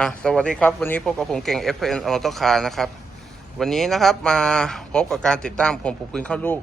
อะสวัสดีครับวันนี้พบกับผมเก่ง FN Auto Car นะครับ วันนี้นะครับมาพบกับการติดตั้งผมผูพื้นเข้าลูก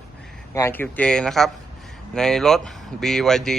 งาน QJ นะครับ ในรถ BYD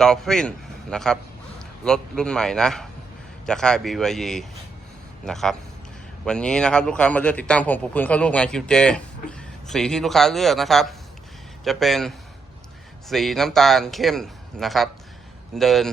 Dolphin นะครับ รถรุ่นใหม่นะจากค่าย BYD นะครับ วันนี้นะครับลูกค้ามาเลือกติดตั้งผมผูพื้นเข้าลูกงาน QJ สีที่ลูกค้าเลือกนะครับ จะเป็นสีน้ำตาลเข้มนะครับ เดิน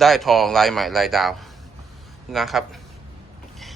ได้ทองลายใหม่ลายดาว นะครับ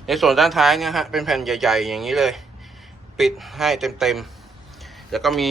ในส่วนด้านท้ายเนี่ยฮะเป็นแผ่นใหญ่ ๆ อย่างนี้เลย ปิดให้เต็มๆแล้วก็มี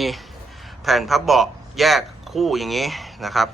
แผ่นพับเบาะแยกคู่อย่างนี้นะครับ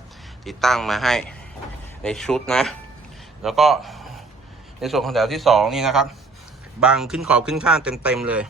ติดตั้งมาให้ในชุดนะ แล้วก็ในส่วนของแถวที่สองนี่นะครับบังขึ้นขอบขึ้นข้างเต็มๆเลย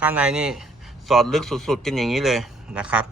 ข้างในนี่สอดลึกสุดๆกันอย่างนี้เลยนะครับ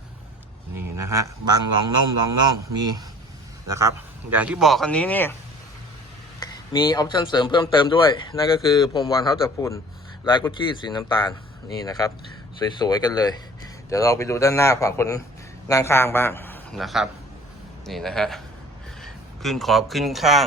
นี่นะฮะบังรองน่องรองน่องมีนะครับ อย่างที่บอกคันนี้นี่ มีออปชั่นเสริมเพิ่มเติมด้วย นั่นก็คือพรมวานเท้าจับฝุ่นลายกุชชี่สีน้ำตาลนี่นะครับ สวยๆกันเลย เดี๋ยวเราไปดูด้านหน้าฝั่งคนนั่งข้างบ้างนะครับ นี่นะฮะขึ้นขอบขึ้นข้าง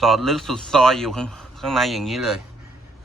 สอดลึกสุดซอยอยู่ข้างข้างในอย่างนี้เลย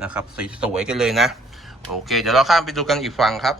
นะครับสวยๆกันเลยนะ โอเค เดี๋ยวเราข้ามไปดูกันอีกฝั่งครับ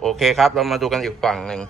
โอเคครับ เรามาดูกันอีกฝั่งหนึ่ง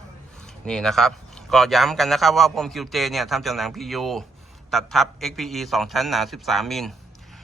นี่นะครับ ก็ย้ำกันนะครับว่าพรม QJ เนี่ยทำจากหนัง PU ตัดทับ XPE 2 ชั้นหนา 13 มิล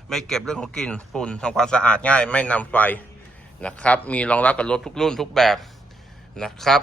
ไม่เก็บเรื่องของกลิ่นฝุ่นทำความสะอาดง่ายไม่นำไฟนะครับ มีรองรับกับรถทุกรุ่นทุกแบบนะครับ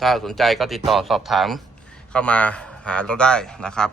ถ้าสนใจก็ติดต่อสอบถามเข้ามาหาเราได้นะครับ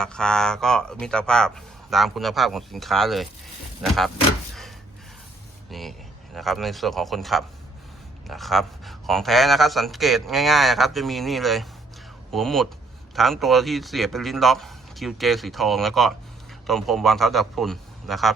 ราคาก็มิตรภาพตามคุณภาพของสินค้าเลยนะครับนี่นะครับในส่วนของคนขับนะครับ ของแท้นะครับสังเกตง่ายๆนะครับ จะมีนี่เลย หัวหมุดทั้งตัวที่เสียบเป็นลิ้นล็อก QJ สีทอง แล้วก็ตรงพรมวางเท้าดับฝุ่นนะครับ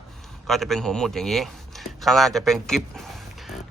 ก็จะเป็นหัวหมุดอย่างนี้ ข้างล่างจะเป็นกิฟ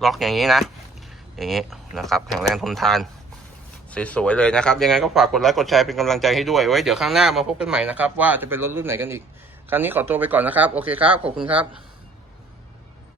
ล็อกอย่างนี้นะ อย่างนี้นะครับแข็งแรงทนทานสวยๆเลยนะครับ ยังไงก็ฝากกดไลค์กดแชร์เป็นกำลังใจให้ด้วยไว้เดี๋ยวข้างหน้ามาพบกันใหม่นะครับ ว่าจะเป็นรถรุ่นไหนกันอีกครั้งนี้ขอตัวไปก่อนนะครับ โอเคครับ ขอบคุณครับ